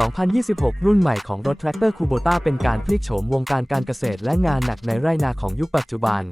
2026 รุ่นใหม่ของรถแทรกเตอร์คูโบต้าเป็นการพลิกโฉมวงการการเกษตรและงานหนักในไร่นาของยุคปัจจุบัน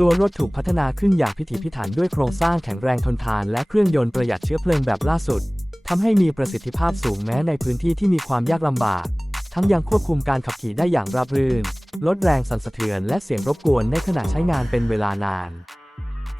ตัวรถถูกพัฒนาขึ้นอย่างพิถีพิถันด้วยโครงสร้างแข็งแรงทนทานและเครื่องยนต์ประหยัดเชื้อเพลิงแบบล่าสุดทำให้มีประสิทธิภาพสูงแม้ในพื้นที่ที่มีความยากลำบาก ทั้งยังควบคุมการขับขี่ได้อย่างราบรื่น ลดแรงสั่นสะเทือนและเสียงรบกวนในขณะใช้งานเป็นเวลานาน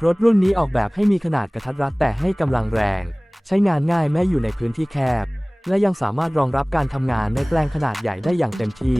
รถรุ่นนี้ออกแบบให้มีขนาดกระทัดรัดแต่ให้กำลังแรง ใช้งานง่ายแม้อยู่ในพื้นที่แคบ และยังสามารถรองรับการทำงานในแปลงขนาดใหญ่ได้อย่างเต็มที่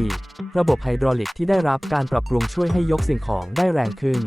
ระบบไฮดรอลิกที่ได้รับการปรับปรุงช่วยให้ยกสิ่งของได้แรงขึ้น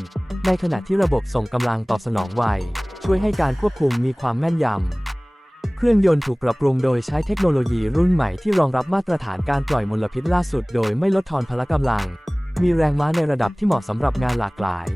ในขณะที่ระบบส่งกำลังตอบสนองไว ช่วยให้การควบคุมมีความแม่นยำ เครื่องยนต์ถูกปรับปรุงโดยใช้เทคโนโลยีรุ่นใหม่ที่รองรับมาตรฐานการปล่อยมลพิษล่าสุด โดยไม่ลดทอนพละกำลัง มีแรงม้าในระดับที่เหมาะสำหรับงานหลากหลาย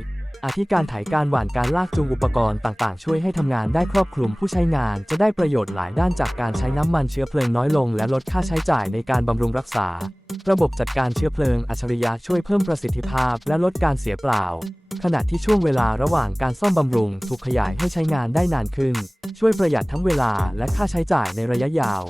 อาทิการไถการหว่านการลากจูงอุปกรณ์ต่างๆ ช่วยให้ทำงานได้ครอบคลุมผู้ใช้งาน จะได้ประโยชน์หลายด้านจากการใช้น้ำมันเชื้อเพลิงน้อยลง และลดค่าใช้จ่ายในการบำรุงรักษา ระบบจัดการเชื้อเพลิงอัจฉริยะช่วยเพิ่มประสิทธิภาพ และลดการเสียเปล่า ขณะที่ช่วงเวลาระหว่างการซ่อมบำรุง ถูกขยายให้ใช้งานได้นานขึ้น ช่วยประหยัดทั้งเวลาและค่าใช้จ่ายในระยะยาว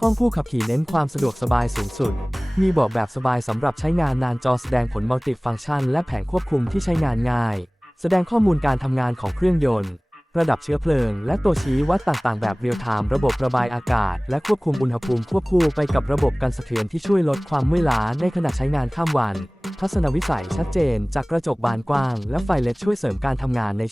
ห้องผู้ขับขี่เน้นความสะดวกสบายสูงสุด มีเบาะแบบสบายสำหรับใช้งานนานจอแสดงผลมัลติฟังก์ชัน และแผงควบคุมที่ใช้งานง่าย แสดงข้อมูลการทำงานของเครื่องยนต์ระดับเชื้อเพลิง และตัวชี้วัดต่างๆ แบบเรียลไทม์ระบบระบายอากาศ และควบคุมอุณหภูมิควบคู่ไปกับระบบกันสะเทือนที่ช่วยลดความเมื่อยล้าในขณะใช้งานข้ามวัน ทัศนวิสัยชัดเจน จากกระจกบานกว้าง และไฟเลดช่วยเสริมการทำงานใน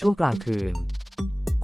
ช่วงกลางคืน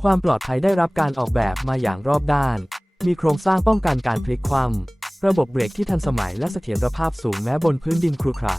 ความปลอดภัยได้รับการออกแบบมาอย่างรอบด้าน มีโครงสร้างป้องกันการพลิกคว่ำ ระบบเบรกที่ทันสมัยและเสถียรภาพสูงแม้บนพื้นดินครุขระ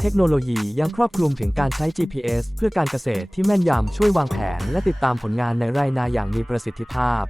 เทคโนโลยียังครอบคลุมถึงการใช้ GPS เพื่อการเกษตรที่แม่นยำช่วยวางแผน และติดตามผลงานในไร่นาอย่างมีประสิทธิภาพ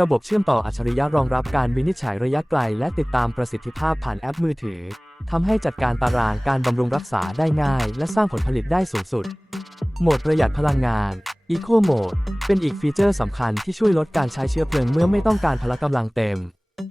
ระบบเชื่อมต่ออัจฉริยะรองรับการวินิจฉัยระยะไกล และติดตามประสิทธิภาพผ่านแอปมือถือทำให้จัดการตารางการบำรุงรักษาได้ง่าย และสร้างผลผลิตได้สูงสุด โหมดประหยัดพลังงาน Eco Mode เป็นอีกฟีเจอร์สำคัญที่ช่วยลดการใช้เชื้อเพลิงเมื่อไม่ต้องการพละกำลังเต็ม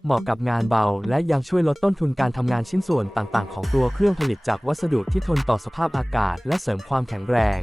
เหมาะกับงานเบา และยังช่วยลดต้นทุนการทำงานชิ้นส่วนต่างๆ ของตัวเครื่องผลิตจากวัสดุที่ทนต่อสภาพอากาศ และเสริมความแข็งแรง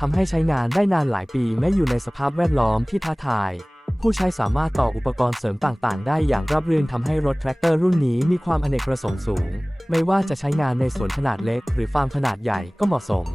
ทำให้ใช้งานได้นานหลายปีแม้อยู่ในสภาพแวดล้อมที่ท้าทาย ผู้ใช้สามารถต่ออุปกรณ์เสริมต่างๆ ได้อย่างราบรื่นทำให้รถแทรกเตอร์รุ่นนี้มีความอเนกประสงค์สูง ไม่ว่าจะใช้งานในสวนขนาดเล็ก หรือฟาร์มขนาดใหญ่ก็เหมาะสม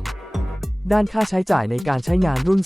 ด้านค่าใช้จ่ายในการใช้งานรุ่น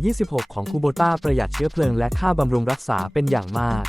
2026 ของคูโบต้าประหยัดเชื้อเพลิงและค่าบำรุงรักษาเป็นอย่างมาก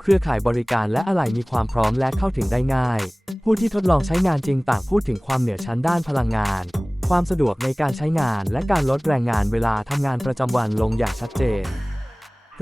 เครือข่ายบริการและอะไหล่มีความพร้อมและเข้าถึงได้ง่าย ผู้ที่ทดลองใช้งานจริงต่างพูดถึงความเหนือชั้นด้านพลังงาน ความสะดวกในการใช้งานและการลดแรงงานเวลาทำงานประจำวันลงอย่างชัดเจน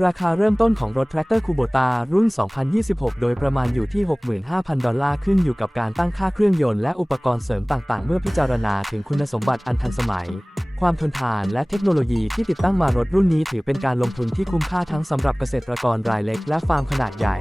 ราคาเริ่มต้นของรถแทรกเตอร์คูโบตารุ่น 2026 โดยประมาณอยู่ที่ 65,000 ดอลลาร์ขึ้นอยู่กับการตั้งค่าเครื่องยนต์และอุปกรณ์เสริมต่างๆ เมื่อพิจารณาถึงคุณสมบัติอันทันสมัย ความทนทานและเทคโนโลยีที่ติดตั้งมารถรุ่นนี้ถือเป็นการลงทุนที่คุ้มค่าทั้งสำหรับเกษตรกรรายเล็กและฟาร์มขนาดใหญ่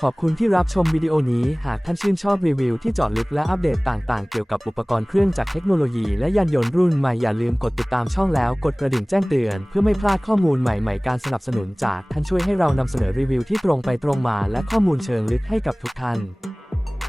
ขอบคุณที่รับชมวิดีโอนี้ หากท่านชื่นชอบรีวิวที่เจาะลึกและอัปเดตต่างๆ เกี่ยวกับอุปกรณ์เครื่องจักรเทคโนโลยีและยานยนต์รุ่นใหม่อย่าลืมกดติดตามช่องแล้วกดกระดิ่งแจ้งเตือน เพื่อไม่พลาดข้อมูลใหม่ๆ การสนับสนุนจากท่านช่วยให้เรานำเสนอรีวิวที่ตรงไปตรงมา และข้อมูลเชิงลึกให้กับทุกท่าน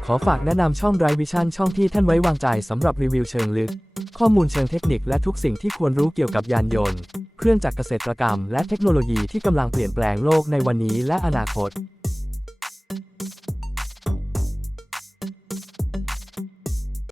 ขอฝากแนะนำช่อง Drive Vision ช่องที่ท่านไว้วางใจสำหรับรีวิวเชิงลึก ข้อมูลเชิงเทคนิคและทุกสิ่งที่ควรรู้เกี่ยวกับยานยนต์ เครื่องจักรเกษตรกรรม และเทคโนโลยีที่กำลังเปลี่ยนแปลงโลกในวันนี้และอนาคต